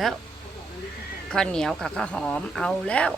แล้วข้าวเหนียวกับข้าวหอมเอาแล้ว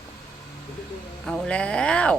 เอาแล้ว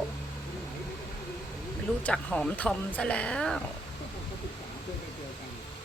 รู้จักหอมทอมซะแล้ว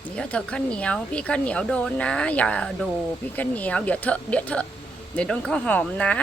เดี๋ยวเธอข้าวเหนียว พี่ข้าวเหนียวโดนนะ อย่าดูพี่ข้าวเหนียวเดี๋ยวเถอเดี๋ยวเถอเดี๋ยวโดนข้าวหอมนะ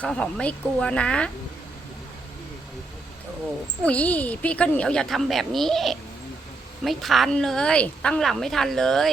ข้าวหอมไม่กลัวนะโอ้ยพี่ข้าวเหนียวอย่าทำแบบนี้ ไม่ทันเลย ตั้งหลังไม่ทันเลย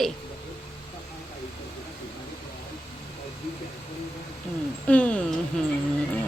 อืมอืมหื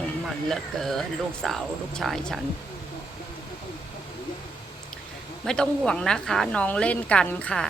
มมันลือเกินลูกสาวลูกชายฉัน ไม่ต้องห่วงนะคะ น้องเล่นกันค่ะ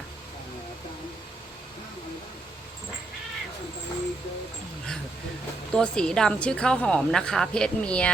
ตัวสีดำชื่อข้าวหอมนะคะ เพศเมีย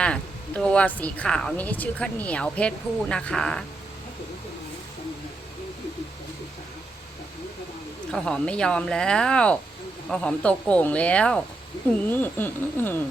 ตัวสีขาวนี้ชื่อข้าวเหนียวเพศผู้นะคะ ข้าวหอมไม่ยอมแล้วข้าวหอมโตโก่งแล้ว อืมอืมอืม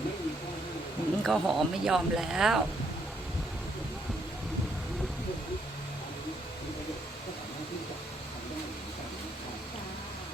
ข้าวหอมไม่ยอมแล้ว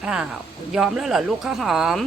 อ้าวยอมแล้วเหรอลูกข้าวหอม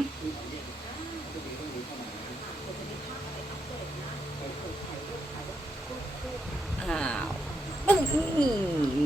อ้าวอื้อหื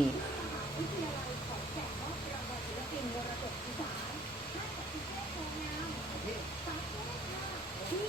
อ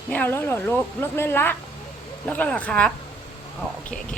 ไม่เอาแล้วเหรอโลกเลิกเล่นละ แล้วเหรอครับอ๋อโอเคโอเค